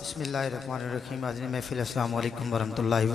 बसमीम महफिल अस्सलाम वालेकुम वरहमतुल्लाहि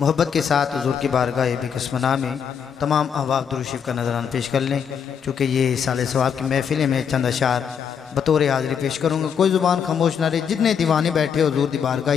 मोहब्बत के साथ हजूर की बारगाह बेकसमना में तमाम अहबाब दुरुशिफ का नजरान पेश कर लें चूँकि ये साल सवाब की महफिल में चंद अशार बतौर हाजिरी पेश करूँगा। कोई ज़ुबान खामोश ना रहे, जितने दीवाने बैठे हजूर की बारगाह,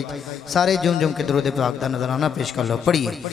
सारे जुम जुम के दरुद पाक का नजराना पेश कर लो। पढ़िए।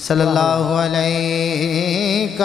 सल्लल्लाहु अलैहि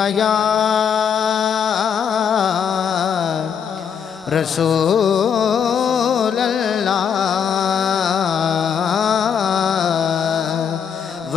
रसूल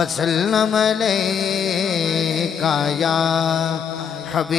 वसल्लम अलैका या हबीब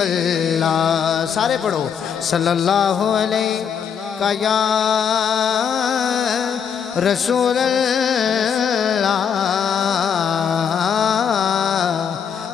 अल्लाह सारे पढ़ो। सल्लल्लाहु अलैका या रसूल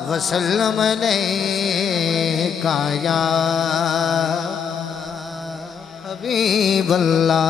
वसल्लम अलैका या हबीब अल्लाह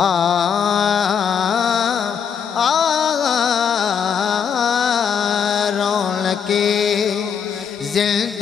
आ आ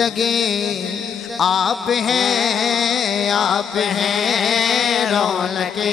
ज़िंदगी आप हैं आप हैं रौनके।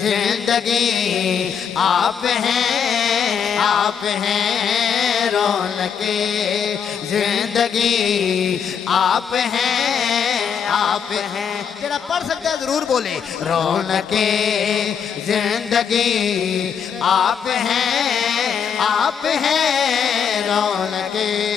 ज़िंदगी, आप हैं आप हैं रौनके। ज़िंदगी, आप हैं आप हैं। जरा पढ़ सकते हैं, ज़रूर बोले। रौनके, ज़िंदगी, आप हैं आप हैं रौनके।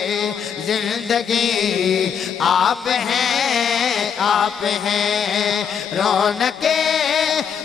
ज़िंदगी आप हैं आप हैं, रौनके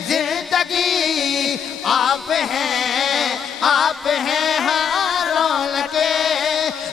ज़िंदगी। आप हैं आप हैं हाँ रौनके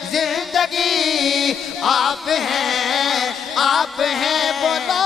ज़िंदगी। आप हैं आप हैं, बोलो।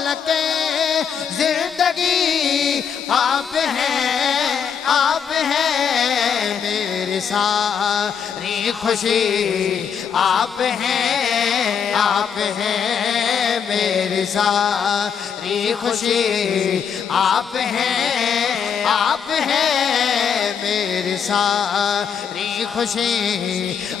रौनके ज़िंदगी आप हैं आप हैं मेरी सारी खुशी आप हैं आप हैं मेरी सारी खुशी आप हैं आप हैं मेरी सारी खुशी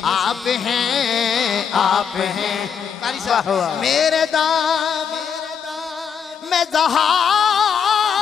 आप हैं आप हैं। मेरे दाम में जहारा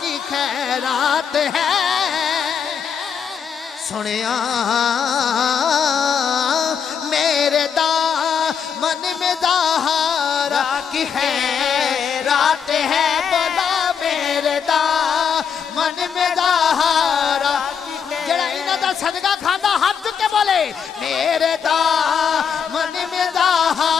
की खैरात है। सुनिया, मेरे दा मन में दहारा की है रात है। बोला, मेरे दा मन में दहारा जरा इन्हों का सदका खांदा हाथ चुक बोले, मेरे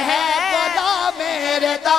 है बोला मेरे दा।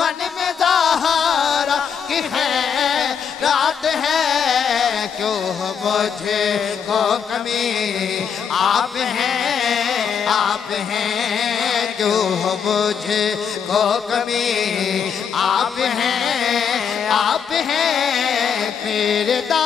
मन में दहारा की है, रात है, क्यों मुझे को कमी? आप हैं आप हैं, क्यों मुझे को कमी? आप हैं आप हैं, मेरे दा।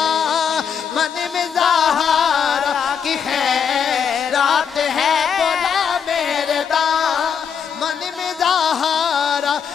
मन में जहारा कि है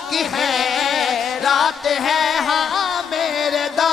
की है रात है हाँ मेरे दा।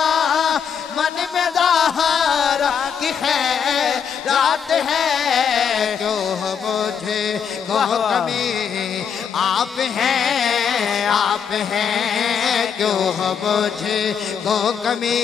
मन में दहारा की है रात है। क्यों मुझे कमी आप हैं आप हैं। क्यों मुझे को कमी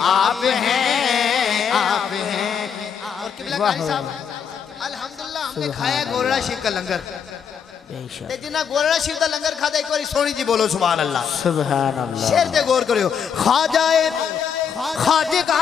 आप हैं आप हैं। और किबला साहब अल्हम्दुलिल्लाह हमने खाया गोरड़ा शिव का लंगर। ਤੇ ਜਿੰਨਾ ਗੋਰੜਾ ਸ਼ਿਵ ਦਾ ਲੰਗਰ ਖਾਦਾ ਇੱਕ ਵਾਰੀ ਸੋਹਣੀ ਜੀ ਬੋਲੋ ਸੁਭਾਨ ਅੱਲਾਹ सुबहान अल्लाह शेर ते गौर करियो खाजाए खाजगा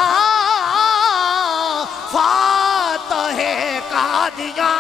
फातहे कादिया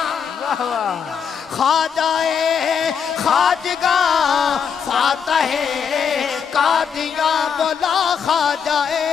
खाजाए खाजगा फातहे कादिया बोला खाजाए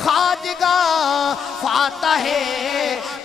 खाजगा फातहे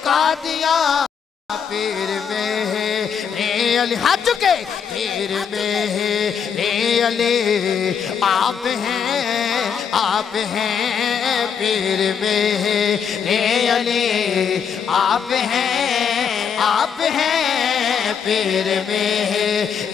कादिया पीर में है रे अली हाथ चुके। पीर में है अली आप हैं आप हैं। पीर में है अली आप हैं आप हैं। पीर में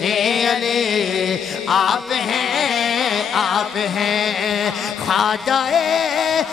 है अली आप हैं आप हैं। खाजाए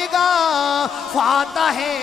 खाजगा फाता है,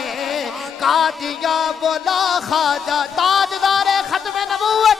कादिया बोला खाजा ताजदार खत्म नबूवत।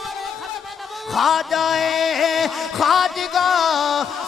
खा जाए खाजगा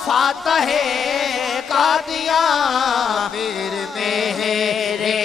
फातह कादिया फिर मेरे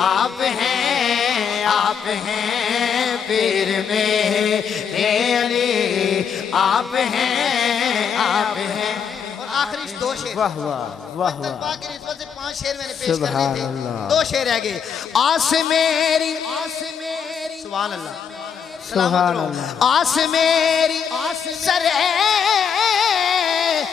आप हैं आप हैं मेरे लिए आप हैं आप हैं। दो शेर वाह वाह वाह वाह। पाक की निस्बत से पाँच शेर मैंने पेश करने सुभान थे। अल्लाह। दो शेर रह गए। आस मेरी आस मेरी। सुभान अल्लाह। सुभान। अल्लाह। आस मेरी आस सरे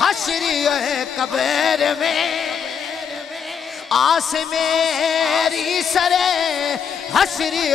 हशरी कब्र में। आस मेरी सरे हशरी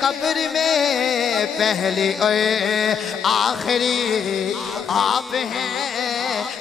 कब्र में। पहले ओए आखिरी आप हैं।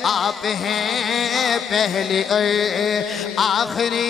आप हैं पहले ओए आखिरी।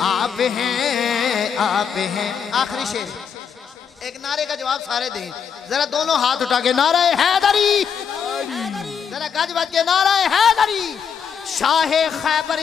आप हैं आप हैं। आखिरी शेर। एक नारे का जवाब सारे दें। जरा दोनों हाथ उठा के नारा हैदरी। जरा गज बज के नारा हैदरी। शाह खैबर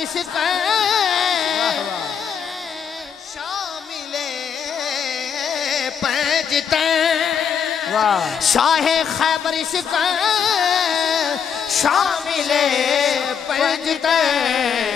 शामिले पैजते। शाह खैबर इश्क शामिले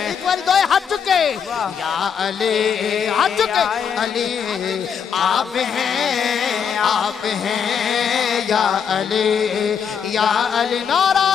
एक बार दो हाथ चुके। या अली हाथ चुके। अली आप हैं आप हैं। या अली या अली नारा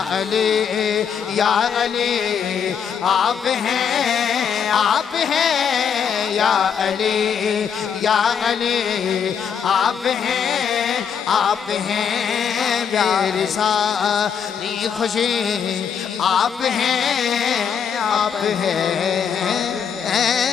अली, या अली, आप हैं आप हैं, या अली या अली, आप हैं आप हैं, मेरी सारी खुशी, आप हैं आप हैं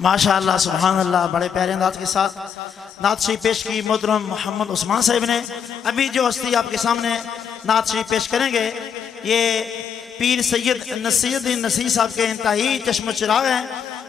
माशाअल्लाह सुभान अल्लाह बड़े प्यारे अंदाज के साथ। नात शरीफ पेश की मोहतरम मोहम्मद उस्मान साहब ने। अभी जो हस्ती आपके सामने नात शरीफ पेश करेंगे, ये पीर सैयद नसीरुद्दीन नसीर साहब के इंतहाई चश्म चिराग हैं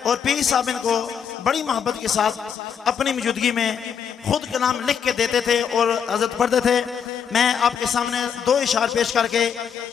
और पीर साहब इनको बड़ी मोहब्बत के साथ अपनी मौजूदगी में खुद का नाम लिख के देते थे और हज़रत पढ़ते थे। मैं आपके सामने दो इशार पेश करके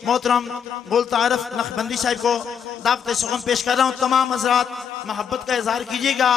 मोहतरम गुल तारफ नखबंदी साहब को दावत सुगम पेश कर रहा हूँ। तमाम हजरात, मोहब्बत का इजहार कीजिएगा।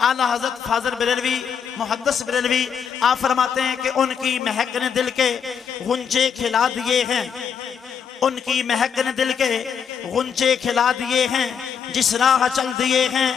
आला हज़रत फाजर बरेलवी मुहदस बरेलवी, आप फरमाते हैं कि उनकी महक ने दिल के गुंजे खिला दिए हैं। उनकी महक ने दिल के गुंजे खिला दिए हैं। जिस राह चल दिए हैं,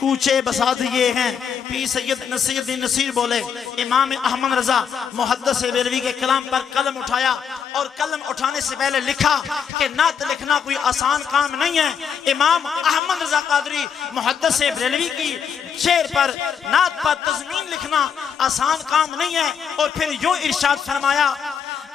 कूचे बसा दिए हैं। पी सैयद नसीरुद्दीन नसीर बोले, इमाम अहमद रजा, मुहद्दस बेलवी के कलाम पर कलम उठाया। और कलम उठाने से पहले लिखा कि नात लिखना कोई आसान काम नहीं है। इमाम अहमद रजा कादरी मुहद्दस बेलवी की शेर पर नात पर तजमीन लिखना आसान काम नहीं है और फिर यूँ इरशाद फरमाया,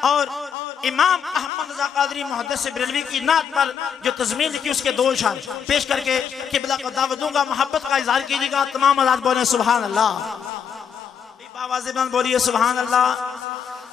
और इमाम अहमद रजा कादरी मुहद्दस बरेलवी की नात पर जो तजमीन लिखी उसके दो इशार पेश करके किबला को दावत दूँगा, मोहब्बत का इजहार कीजिएगा, तमाम आज़ाद बोले सुबहान अल्लाह बोलिए सुबहान अल्लाह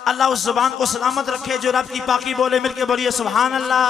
अल्लाह उस ज़ुबान को सलामत रखे, जो रब की पाकी बोले मिल के बोलिए सुबहान अल्लाह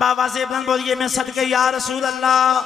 बाबाज बुलंद बोलिए, मैं सदके, या रसूल अल्लाह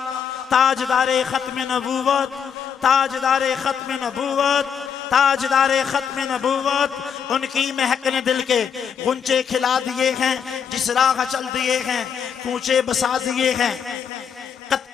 ताजदार खत्म नबूवत, ताजदार खत्म नबूवत, ताजदार खत्म नबूवत। उनकी महक ने दिल के गुंचे खिला दिए हैं, जिस राह चल दिए हैं, कूचे बसा दिए हैं।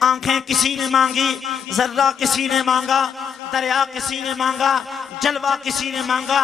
आँखें किसी ने मांगी, जर्रा किसी ने मांगा, दरिया किसी ने मांगा, जलवा किसी ने मांगा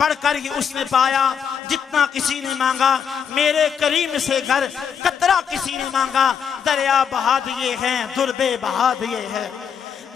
बढ़कर ही उसने पाया, जितना किसी ने मांगा, मेरे करीम से घर, कतरा किसी ने मांगा। दरिया बहा दिए हैं, दुर्बे बहा दिए हैं।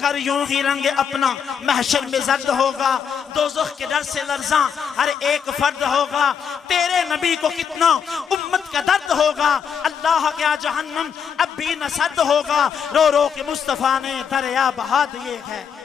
कर यूँ ही रंग अपना, महशर में जर्द होगा। दोजख के डर से लर्जा, हर एक फर्द होगा। तेरे नबी को कितना उम्मत का दर्द होगा। अल्लाह क्या जहन्नम अब भी न सर्द होगा। रो रो के मुस्तफ़ा ने दरिया बहा दिए है।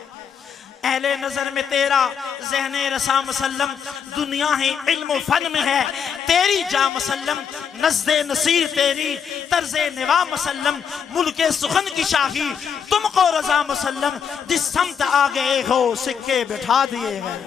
अहले नज़र में तेरा जहन रसा मसलम दुनिया ही इल्म फन में है। तेरी जा मसलम नजद नसीर तेरी, तर्ज नवा मसलम मुल्क सुखन की शाही, तुमको रजा मसलम जिस समत आ गए हो, सिक्के बिठा दिए हैं।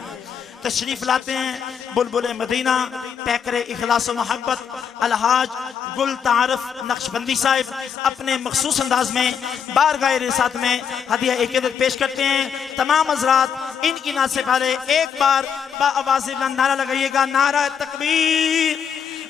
तशरीफ़ लाते हैं, बुलबुल मदीना, पैकर इखलास मोहब्बत, अलहाज गुल तारफ नक्शबंदी साहब अपने मखसूस अंदाज में बार गाय साथ में हदिया एक पेश करते हैं। तमाम हजरात इनकी नात से पहले एक बार आवाज़ नारा लगाइएगा। नारा तकबीर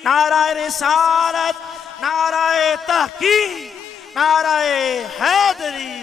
नारा रिसालत, नाराए तहकी नाराए हैदरी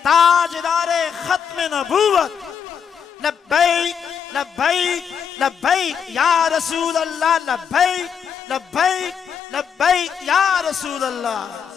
ताजदारे खत्म नबूवत लब्बैक लब्बैक लब्बैक या रसूल अल्लाह लब्बैक लब्बैक लब्बैक या रसूल अल्लाह